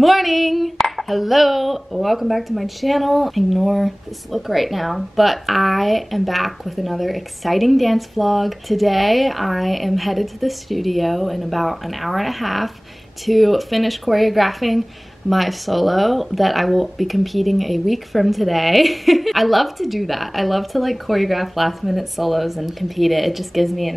morning. Hello, welcome back to my channel. Ignore this look right now, but I am back with another exciting dance vlog. Today, I am headed to the studio in about an hour and a half to finish choreographing my solo that I will be competing a week from today. I love to do that. I love to like choreograph last minute solos and compete it. It just gives me an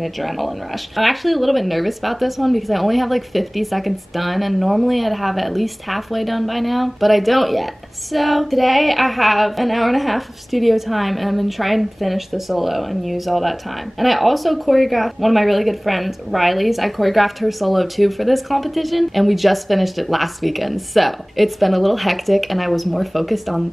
adrenaline rush. I'm actually a little bit nervous about this one because I only have like 50 seconds done and normally I'd have at least halfway done by now, but I don't yet. So today I have an hour and a half of studio time and I'm gonna try and finish the solo and use all that time. And I also choreographed one of my really good friends, Riley's. I choreographed her solo too for this competition and we just finished it last weekend. So it's been a little hectic and I was more focused on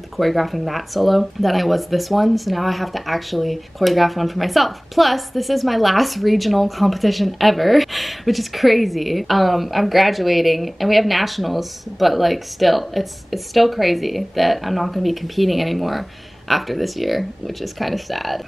choreographing that solo than I was this one. So now I have to actually choreograph one for myself. Plus, this is my last regional competition ever, which is crazy. Um, I'm graduating and we have nationals, but like still, it's, it's still crazy that I'm not gonna be competing anymore after this year, which is kind of sad.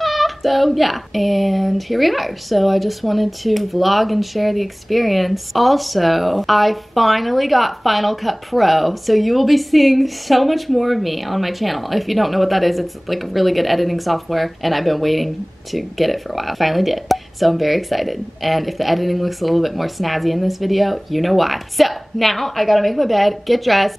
Ah, so yeah, and here we are. So I just wanted to vlog and share the experience. Also, I finally got Final Cut Pro, so you will be seeing so much more of me on my channel. If you don't know what that is, it's like a really good editing software, and I've been waiting to get it for a while. Finally did. So I'm very excited. And if the editing looks a little bit more snazzy in this video, you know why. So now I gotta make my bed, get dressed,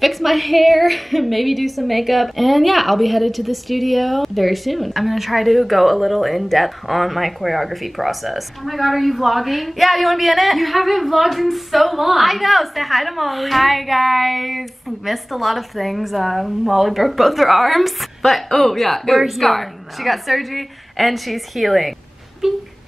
fix my hair, maybe do some makeup, and yeah, I'll be headed to the studio very soon. I'm gonna try to go a little in depth on my choreography process. Oh my god, are you vlogging? Yeah, you wanna be in it? You haven't vlogged in so long. I know, say hi to Molly. Hi guys. We missed a lot of things. Um, Molly broke both her arms. But, oh yeah, We're Ooh, scar. healing, though. She got surgery and she's healing.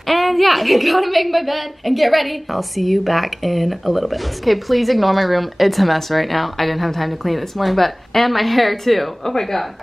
And yeah, I gotta make my bed and get ready. I'll see you back in a little bit. Okay, please ignore my room. It's a mess right now. I didn't have time to clean it this morning, but, and my hair too. Oh my God.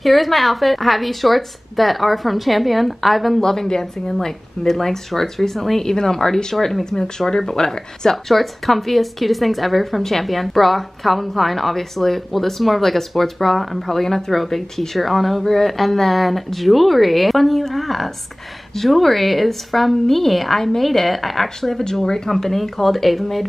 Here is my outfit. I have these shorts that are from Champion. I've been loving dancing in like mid-length shorts recently, even though I'm already short, it makes me look shorter, but whatever. So shorts, comfiest, cutest things ever from Champion. Bra, Calvin Klein, obviously. Well, this is more of like a sports bra. I'm probably gonna throw a big t-shirt on over it. And then jewelry. Funny you ask. Jewelry is from me. I made it. I actually have a jewelry company called Ava Made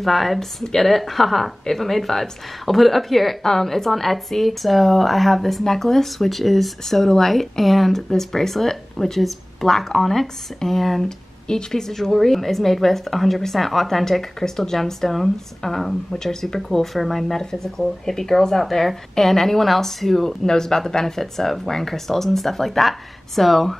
Vibes. Get it? Haha, Ava Made Vibes. I'll put it up here. Um, it's on Etsy. So I have this necklace, which is Sodalite, and this bracelet, which is black onyx, and each piece of jewelry is made with 100% authentic crystal gemstones, um, which are super cool for my metaphysical hippie girls out there and anyone else who knows about the benefits of wearing crystals and stuff like that. So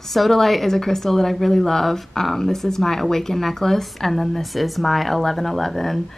sodalite is a crystal that I really love. Um, this is my awaken necklace and then this is my 1111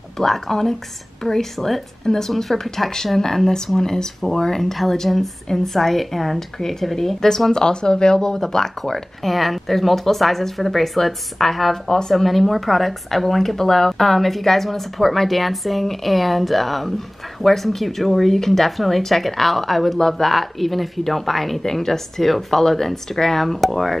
black onyx bracelet and this one's for protection and this one is for intelligence insight and creativity. This one's also available with a black cord and there's multiple sizes for the bracelets. I have also many more products. I will link it below. Um, if you guys want to support my dancing and um, wear some cute jewelry you can definitely check it out. I would love that even if you don't buy anything just to follow the instagram or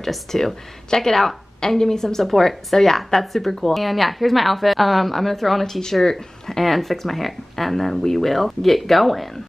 just to check it out and give me some support. So yeah, that's super cool. And yeah, here's my outfit. Um, I'm gonna throw on a t-shirt and fix my hair and then we will get going.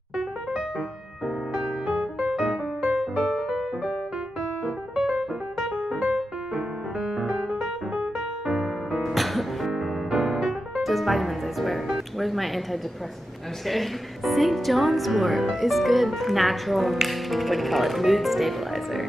Those vitamins, I swear. Where's my antidepressant? I'm just kidding. St. John's wort is good natural, what do you call it, mood stabilizer.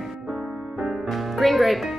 Green grape.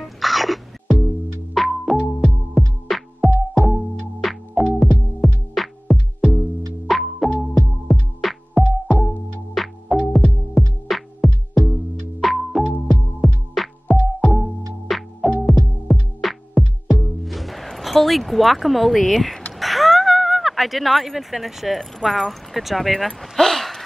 Guacamole. I did not even finish it. Wow, good job, Ava.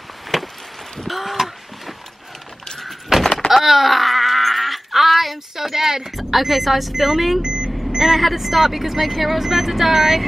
Ah, I am so dead. Okay, so I was filming and I had to stop because my camera was about to die.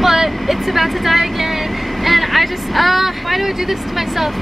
But it's about to die again. And I just, uh, why do I do this to myself?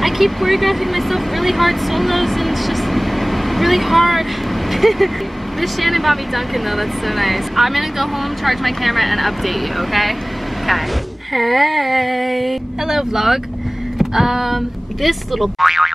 I keep choreographing myself really hard solos and it's just really hard. Miss Shannon bought me Dunkin' though, that's so nice. I'm gonna go home, charge my camera, and update you, okay? Okay. Hey. Hello vlog. Um, this little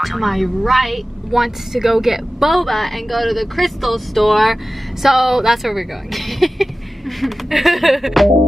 to my right wants to go get boba and go to the crystal store. So that's where we're going.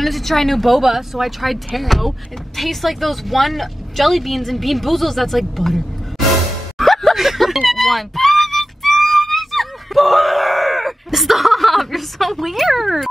wanted to try new boba, so I tried taro. It tastes like those one jelly beans and bean boozles that's like butter. one. Butter! Stop! You're so weird.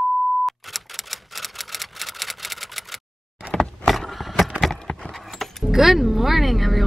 Good morning, everyone.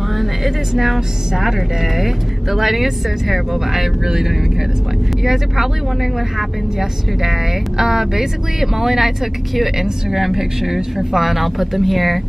Now Saturday. The lighting is so terrible, but I really don't even care at this point. You guys are probably wondering what happened yesterday. Uh, basically, Molly and I took cute Instagram pictures for fun. I'll put them here.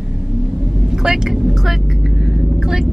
Click, click, click,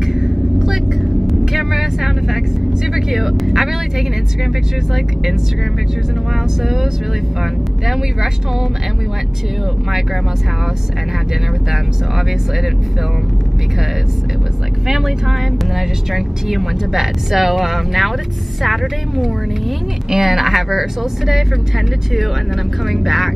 click. Camera sound effects. Super cute. I haven't really taken Instagram pictures like Instagram pictures in a while, so it was really fun. Then we rushed home and we went to my grandma's house and had dinner with them. So obviously I didn't film because it was like family time. And then I just drank tea and went to bed. So um, now it's Saturday morning and I have rehearsals today from 10 to 2 and then I'm coming back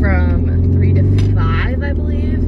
from 3 to 5, I believe.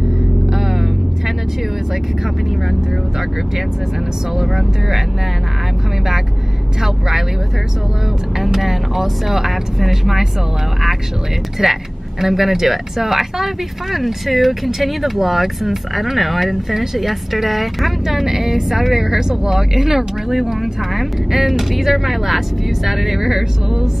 Um, 10 to 2 is like company run through with our group dances and a solo run through and then I'm coming back to help Riley with her solo and then also I have to finish my solo actually today and I'm gonna do it. So I thought it'd be fun to continue the vlog since, I don't know, I didn't finish it yesterday. I haven't done a Saturday rehearsal vlog in a really long time. And these are my last few Saturday rehearsals,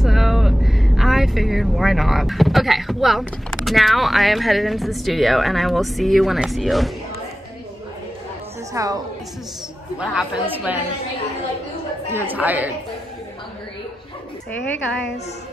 so I figured why not. Okay, well, now I am headed into the studio and I will see you when I see you. This is how, this is what happens when you're tired. Say hey guys.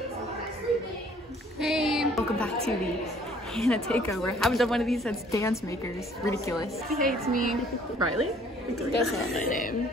Hey! Welcome back to the Hannah Takeover. I haven't done one of these since Dance Makers. Ridiculous. Hey, it's me. Riley? That's not my name.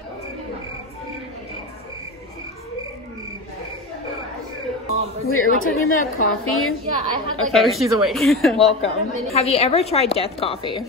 Wait, are we talking about coffee? Yeah, I had Okay, oh, she's awake. Welcome. Have you ever tried death coffee?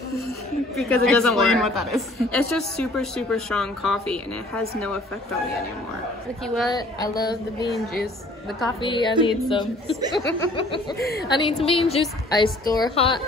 because it doesn't Explain work. what that is. It's just super, super strong coffee and it has no effect on me anymore. Ricky, what? I love the bean juice. The coffee, I need some. I need some bean juice. Iced or hot,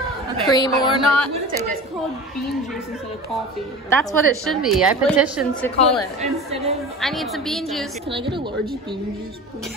cream or not. It's called bean juice instead of coffee. That's what it should be. I petitioned to call it. Instead of, I need some bean juice. can I get a large bean juice, please?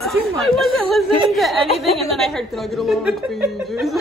I wasn't listening to anything and then I heard, can I get a large bean juice?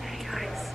Hey guys,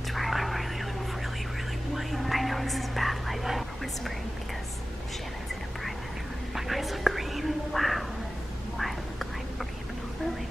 it's Riley. I really look really, really white. I know this is bad lighting. We're whispering because Shannon's in a private. My eyes look green. Wow. Mine look like green, but not really.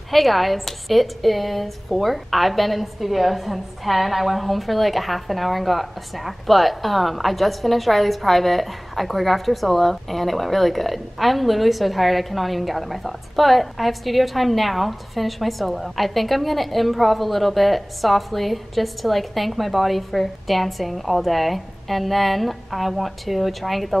Hey guys, it is 4. I've been in the studio since 10. I went home for like a half an hour and got a snack. But um, I just finished Riley's private. I choreographed her solo and it went really good. I'm literally so tired I cannot even gather my thoughts. But I have studio time now to finish my solo. I think I'm gonna improv a little bit softly just to like thank my body for dancing all day and then I want to try and get the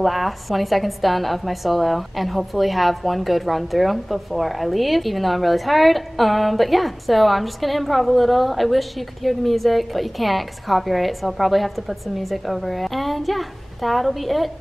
last 20 seconds done of my solo and hopefully have one good run through before I leave, even though I'm really tired. Um, but yeah, so I'm just gonna improv a little. I wish you could hear the music, but you can't because copyright, so I'll probably have to put some music over it. And yeah, that'll be it.